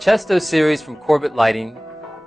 Cesto series from Corbett Lighting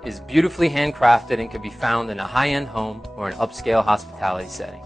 is beautifully handcrafted and can be found in a high-end home or an upscale hospitality setting.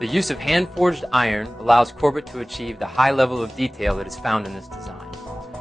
The use of hand-forged iron allows Corbett to achieve the high level of detail that is found in this design.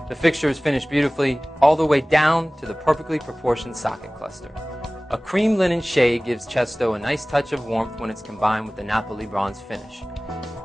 The fixture is finished beautifully all the way down to the perfectly proportioned socket cluster. A cream linen shade gives Cesto a nice touch of warmth when it's combined with the Napoli bronze finish.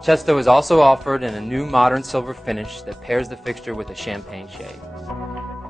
Cesto is also offered in a new modern silver finish that pairs the fixture with a champagne shade.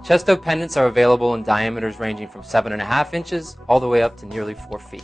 Cesto pendants are available in diameters ranging from 7.5 inches all the way up to nearly 4 feet.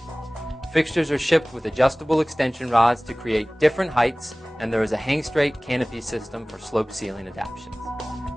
Fixtures are shipped with adjustable extension rods to create different heights, and there is a hang straight canopy system for slope ceiling adaptations.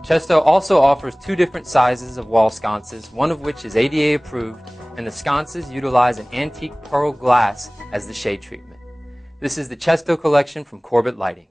Cesto also offers two different sizes of wall sconces, one of which is ADA approved, and the sconces utilize an antique pearl glass as the shade treatment. This is the Cesto collection from Corbett Lighting.